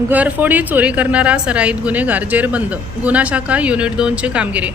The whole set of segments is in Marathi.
घरफोडी चोरी करणारा सराईत गुन्हेगार जेरबंद गुन्हा शाखा युनिट दोनची कामगिरी.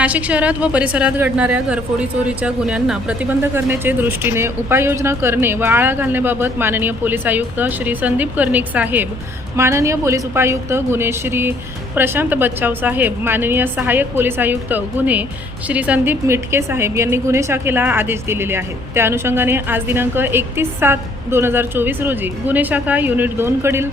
नाशिक शहरात व परिसरात घडणाऱ्या घरफोडी चोरीच्या गुन्ह्यांना प्रतिबंध करण्याचे दृष्टीने उपाययोजना करणे व आळा घालण्याबाबत माननीय पोलीस आयुक्त श्री संदीप कर्णिक साहेब माननीय पोलीस उपायुक्त गुन्हे श्री प्रशांत बच्चाव साहेब माननीय सहाय्यक पोलीस आयुक्त गुन्हे श्री संदीप मिटके साहेब यांनी गुन्हे शाखेला आदेश दिलेले आहेत. त्या अनुषंगाने आज दिनांक एकतीस सात दोन हजार चोवीस रोजी गुन्हे शाखा युनिट दोनकडील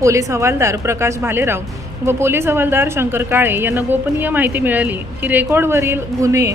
पोलीस हवालदार प्रकाश भालेराव व पोलीस हवालदार शंकर काळे यांना गोपनीय माहिती मिळाली की रेकॉर्डवरील गुन्हे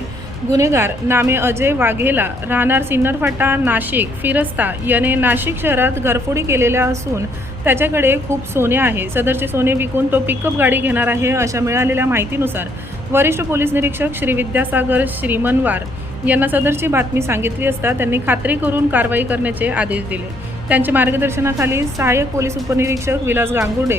गुन्हेगार नामे अजय वाघेला राहणार सिन्नरफाटा नाशिक फिरस्ता याने नाशिक शहरात घरफोडी केलेल्या असून त्याच्याकडे खूप सोने आहे. सदरचे सोने विकून तो पिकअप गाडी घेणार आहे अशा मिळालेल्या माहितीनुसार वरिष्ठ पोलीस निरीक्षक श्री विद्यासागर श्रीमनवार यांना सदरची बातमी सांगितली असता त्यांनी खात्री करून कारवाई करण्याचे आदेश दिले. त्यांच्या मार्गदर्शनाखाली सहाय्यक पोलीस उपनिरीक्षक विलास गांगुर्डे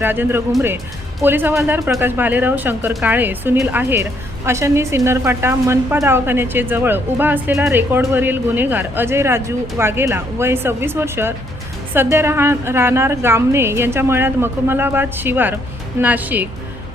राजेंद्र घुमरे पोलीस हवालदार प्रकाश भालेराव शंकर काळे सुनील आहेर अशांनी सिन्नरफाटा मनपा दवाखान्याचे जवळ उभा असलेला रेकॉर्डवरील गुन्हेगार अजय राजू वाघेला वय सव्वीस वर्ष सध्या राहा राहणार गामने यांच्या मळ्यात मखमलाबाद शिवार नाशिक.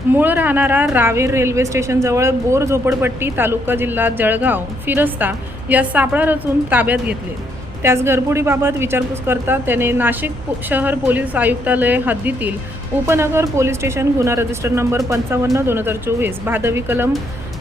मूळ राहणारा रावेर रेल्वे स्टेशनजवळ बोर झोपडपट्टी तालुका जिल्हा जळगाव फिरस्ता या सापळा रचून ताब्यात घेतले. त्याच घरफोडीबाबत विचारपूस करता त्याने नाशिक पो- शहर पोलीस आयुक्तालय हद्दीतील उपनगर पोलीस स्टेशन गुन्हा रजिस्टर नंबर पंचावन्न दोन हजार चोवीस भादवी कलम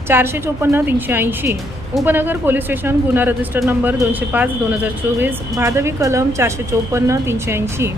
चारशे चोपन्न तीनशे ऐंशी उपनगर पोलीस स्टेशन गुन्हा रजिस्टर नंबर दोनशे पाच दोन हजार चोवीस भादवी कलम चारशे चोपन्न तीनशे ऐंशी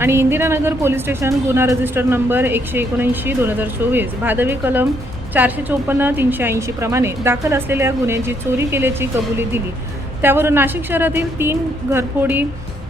आणि इंदिरानगर पोलीस स्टेशन गुन्हा रजिस्टर नंबर एकशे एकोणऐंशी दोन हजार चोवीस भादवी कलम चारशे चोपन्न तीनशे ऐंशी प्रमाणे दाखल असलेल्या गुन्ह्यांची चोरी केल्याची कबुली दिली. त्यावरून नाशिक शहरातील तीन घरफोडी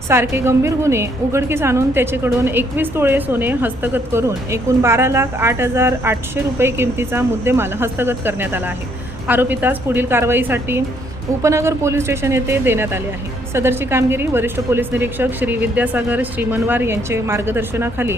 सारखे गंभीर गुन्हे उघडकीस आणून त्याच्याकडून एकवीस तोळे सोने हस्तगत करून एकूण बारा लाख आठ हजार आठशे रुपये किमतीचा मुद्देमाल हस्तगत करण्यात आला आहे. आरोपितास पुढील कारवाईसाठी उपनगर पोलीस स्टेशन येथे देण्यात आले आहे. सदरची कामगिरी वरिष्ठ पोलीस निरीक्षक श्री विद्यासागर श्रीमनवार यांचे मार्गदर्शनाखाली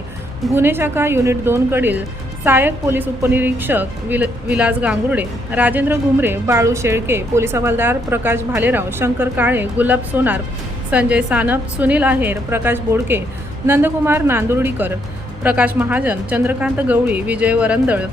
गुन्हे शाखा युनिट दोनकडील सहाय्यक पोलीस उपनिरीक्षक विल विलास गांगुर्डे राजेंद्र घुमरे बाळू शेळके पोलीस हवालदार प्रकाश भालेराव शंकर काळे गुलाब सोनार संजय सानप सुनील आहेर प्रकाश बोडके नंदकुमार नांदुर्डीकर प्रकाश महाजन चंद्रकांत गवळी विजय वरंदळ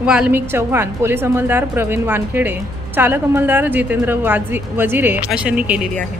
वाल्मिक चव्हाण पोलीस अंमलदार प्रवीण वानखेडे चालक अंमलदार जितेंद्र वाजी वजिरे अशांनी केलेली आहे.